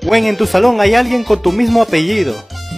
Gwen, en tu salón hay alguien con tu mismo apellido.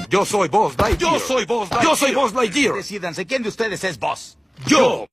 Yo soy Boss Lightyear. Yo soy Boss Lightyear. Yo soy Boss Lightyear. Decídanse, ¿quién de ustedes es Boss? Yo.